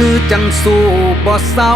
คือจังสู้บ่เศร้า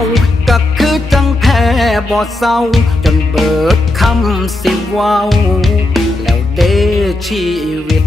ก็คือจังแพ้บ่เศร้า จนเบิดคำสิเว้า แล้วเดชีวิต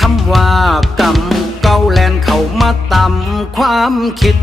คำว่ากรรมเก่าแลนเข้ามาตำความคิด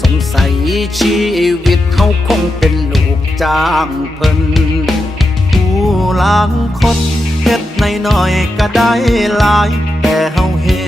สงสัยชีวิตเขาคงเป็นลูกจ้างเพิ่นผู้ล้างคนเฮ็ดในน้อยก็ได้หลาย แต่เฮาเฮ็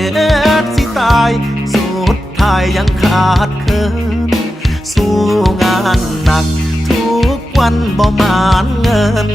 ดสิตายายยังขาดเคินสู้งานหนัก ทุกวันบ่มานเงิน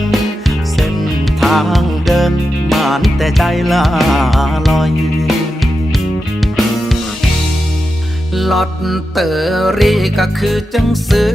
เส้นทางเดินมานแต่ใจลาลอยลอตเตอรี่ก็คือจังซื้อ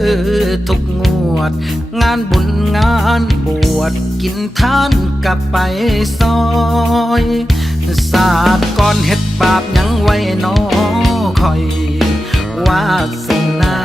ทุกงวด งานบุญงานบวชกินทานกับไปซอย ศาสตร์ก่อนเฮ็ดบาปยังไว้น้อ คอยวาสนา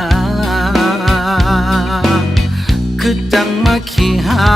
คือจังมาขี้หา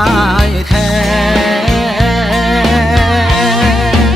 ยแท้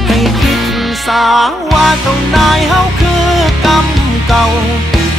ให้คิดสาว่าเจ้านายเฮาคือกรรมเก่า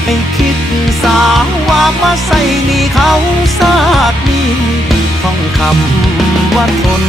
ให้คิดสาว่ามาใส่นี่เขาสาดนี้ท่องคำว่าทน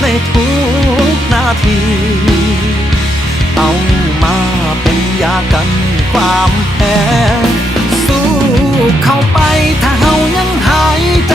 ในทุกนาที ความแพ้สู้เข้าไปถ้าเฮายังหายใจ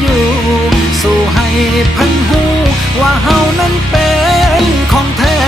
อยู่ สู้ให้พันหูว่าเฮานั้นเป็นของแท้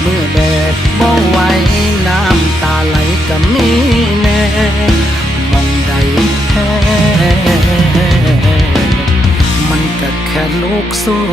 เมื่อแดดบ่ไหวน้ำตาไหลก็มีแน่มองใดแท้มันก็แค่ลูกสู้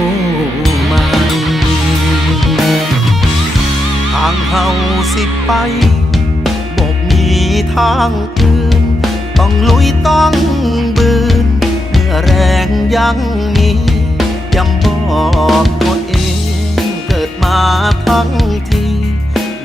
มันทางเฮาสิไป ทางอื่น ต้องลุยต้องบืน เมื่อแรงยังมีย้ำบอกตัวเองเกิดมาทั้งที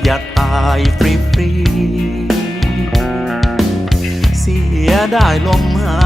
อย่าตายฟรีฟรีๆเสียได้ลมหา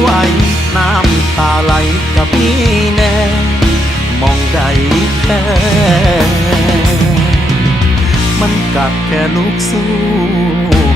ไว้น้ำตาไหลกับพี่แน่ มองใดแค่มันกัดแค่ลูกสู้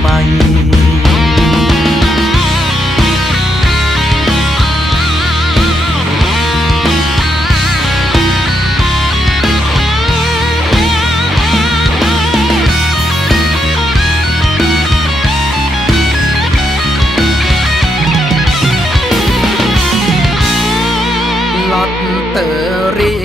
ไหม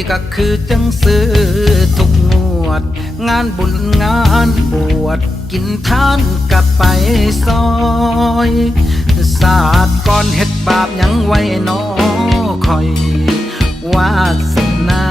ก็คือจังซื้อทุกงวด งานบุญงานบวชกินทานกับไปซอยศาสตร์ก่อนเฮ็ดบาปยังไว้นอคอยวาสนา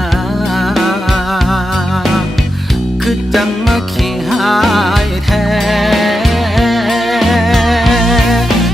คือจังมาขี้หายแท้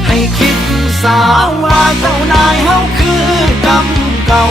ให้คิดสาว่าเจ้านายเฮาคือกรรมเก่า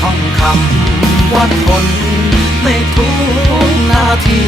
ท่องคำว่าทนในทุกนาที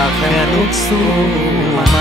ก็แค่ลุกสู้ไหม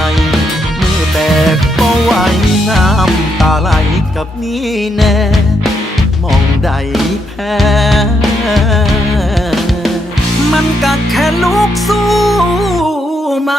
มือแตกก็ไหวน้ำตาไหลกับนี่แน่ มองใดแพ้ มันก็แค่ลุกสู้ไหม